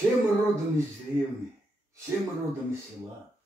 Все мы родом из деревни, все мы родом из села.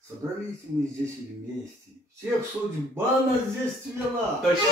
Собрались мы здесь вместе. Всех судьба нас здесь свела. Точно.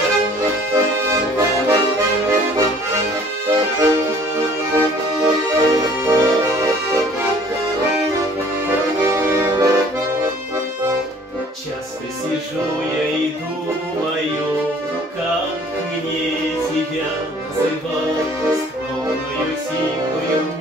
Часто сижу я и думаю, как мне тебя называть, скромную, тихую,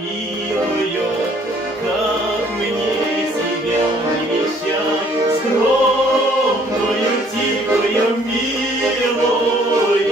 милую,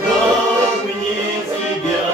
как мне тебя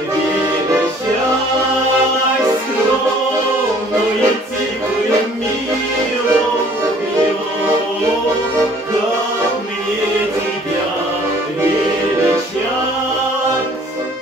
величать, скромную, тихую, милую, как мне тебя величать.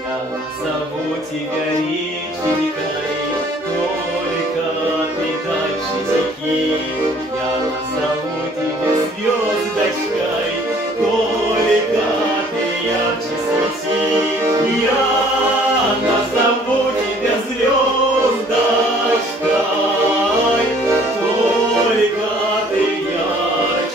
Я назову тебя реченька,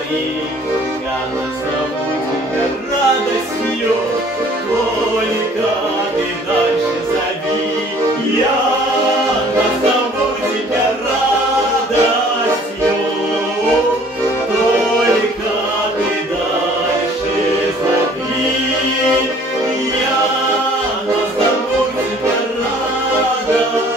Твоих Пьяно зову тебя радостью Только ты дальше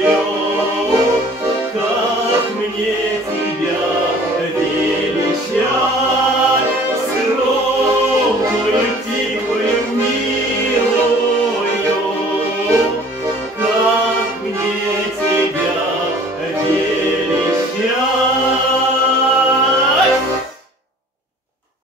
yo.